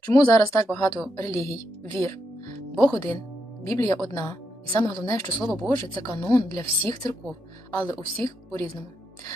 Чому зараз так багато релігій, вір? Бог один, Біблія одна. І саме головне, що Слово Боже це канон для всіх церков, але у всіх по-різному.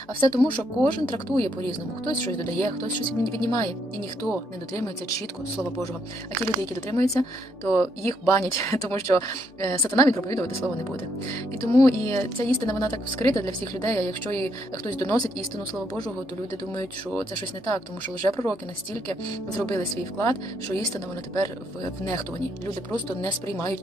А все тому, що кожен трактує по-різному. Хтось щось додає, хтось щось віднімає, і ніхто не дотримується чітко Слова Божого. А ті люди, які дотримуються, то їх банять, тому що е, сатана він проповідувати слово не буде. І тому і ця істина вона так скрита для всіх людей. А якщо і хтось доносить істину Слова Божого, то люди думають, що це щось не так, тому що лжепророки настільки зробили свій вклад, що істина вона тепер в нехтуванні. Люди просто не сприймають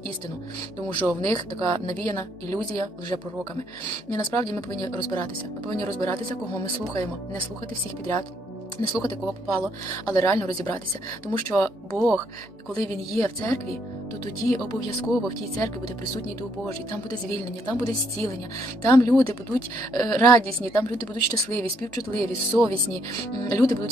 істину, тому що в них така навіяна ілюзія лжепророками. І насправді ми повинні розбиратися. Ми повинні розбиратися, кого ми слухаємо, не слухати всіх підряд. Не слухати кого попало, але реально розібратися, тому що Бог, коли він є в церкві, то тоді обов'язково в тій церкві буде присутній Дух Божий, там буде звільнення, там буде зцілення, там люди будуть е, радісні, там люди будуть щасливі, співчутливі, совісні. Люди будуть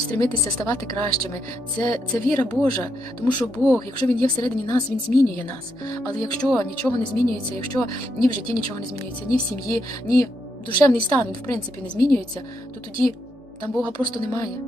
стремитися ставати кращими. Це, це віра Божа, тому що Бог, якщо він є всередині нас, він змінює нас. Але якщо нічого не змінюється, якщо ні в житті нічого не змінюється, ні в сім'ї, ні душевний стан він в принципі не змінюється, то тоді там Бога просто немає.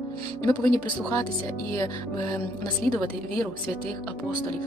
І ми повинні прислухатися і е, наслідувати віру святих апостолів,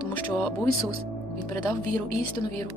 тому що був Ісус, Він передав віру, істинну віру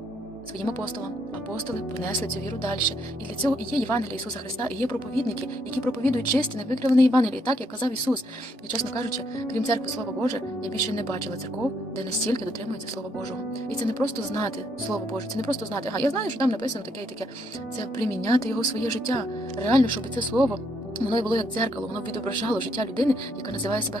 своїм апостолам. Апостоли понесли цю віру далі. І для цього і є Євангелія Ісуса Христа, і є проповідники, які проповідують чисте, невикривлене Євангеліє, так як казав Ісус. І чесно кажучи, крім церкви Слова Боже, я більше не бачила церков, де настільки дотримується Слова Божого. І це не просто знати Слово Боже, це не просто знати, ага, я знаю, що там написано таке і таке. Це приміняти його в своє життя. Реально, щоб це слово. Воно і було як дзеркало, воно відображало життя людини, яка називає себе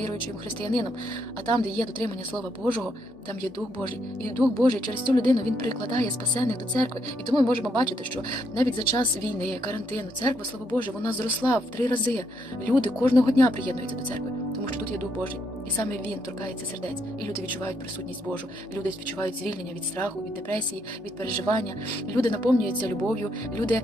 віруючим християнином. А там, де є дотримання Слова Божого, там є Дух Божий. І Дух Божий через цю людину він прикладає спасених до церкви. І тому ми можемо бачити, що навіть за час війни, карантину, церква, Слово Боже, вона зросла в три рази. Люди кожного дня приєднуються до церкви, тому що тут є Дух Божий. І саме він торкається сердець. І люди відчувають присутність Божу. Люди відчувають звільнення від страху, від депресії, від переживання. Люди наповнюються любов'ю, люди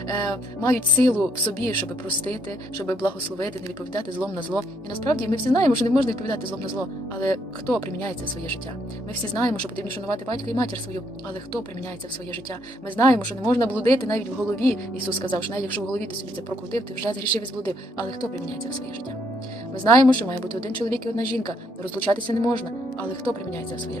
е, мають силу в собі, щоб простити, щоб благословити, не відповідати злом на зло. І насправді ми всі знаємо, що не можна відповідати злом на зло. Але хто приміняється в своє життя? Ми всі знаємо, що потрібно шанувати батька і матір свою, але хто приміняється в своє життя? Ми знаємо, що не можна блудити навіть в голові. Ісус сказав, що навіть якщо в голові ти собі це прокрутив, ти вже згрішив і зблудив. Але хто приміняється в своє життя? Ми знаємо, що має бути один чоловік і одна жінка. Розлучатися не можна, але хто приміняється в своє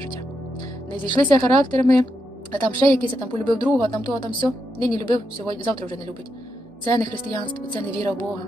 життя? Не зійшлися характерами, а там ще якийсь, а там полюбив другого, а там то, а там все. Нині любив, сьогодні, завтра вже не любить. Це не християнство, це не віра в Бога.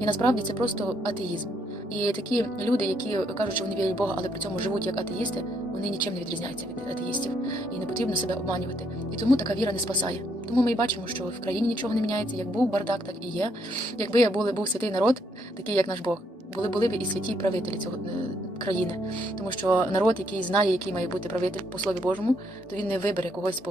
І насправді це просто атеїзм. І такі люди, які кажуть, що вони вірять в Бога, але при цьому живуть як атеїсти, вони нічим не відрізняються від атеїстів. І не потрібно себе обманювати. І тому така віра не спасає. Тому ми і бачимо, що в країні нічого не міняється. Як був бардак, так і є. Якби були був святий народ, такий як наш Бог, були були б і святі правителі цього е, країни. Тому що народ, який знає, який має бути правитель по слові Божому, то він не вибере когось по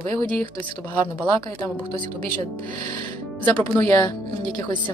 вигоді, хтось, хто гарно балакає там, або хтось, хто більше запропонує якихось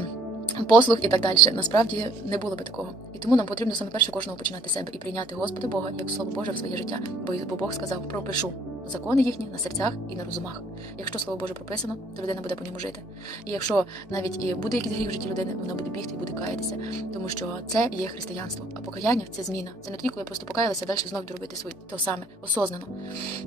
послуг і так далі. Насправді не було би такого. І тому нам потрібно саме перше кожного починати себе і прийняти Господа Бога як слово Боже в своє життя. Бо, бо Бог сказав: пропишу закони їхні на серцях і на розумах. Якщо слово Боже прописано, то людина буде по ньому жити. І якщо навіть і буде якийсь гріх в житті людини, вона буде бігти і буде каятися, тому що це є християнство. А покаяння це зміна. Це не тоді, коли просто покаялися, далі знову робити своє то саме осознано.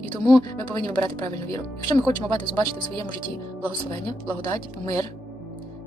І тому ми повинні вибирати правильну віру. Якщо ми хочемо бачити в своєму житті благословення, благодать, мир.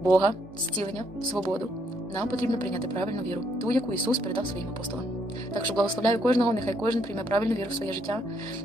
Бога, зцілення, свободу, нам потрібно прийняти правильну віру, ту, яку Ісус передав своїм апостолам. Так що благословляю кожного, нехай кожен прийме правильну віру в своє життя.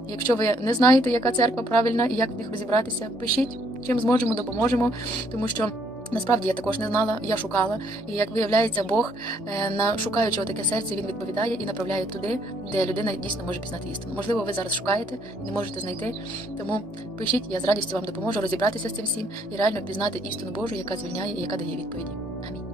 Якщо ви не знаєте, яка церква правильна і як в них розібратися, пишіть, чим зможемо, допоможемо, тому що. Насправді я також не знала, я шукала, і як виявляється, Бог, е, на шукаючи таке серце, він відповідає і направляє туди, де людина дійсно може пізнати істину. Можливо, ви зараз шукаєте і не можете знайти. Тому пишіть, я з радістю вам допоможу розібратися з цим всім і реально пізнати істину Божу, яка звільняє і яка дає відповіді. Амінь.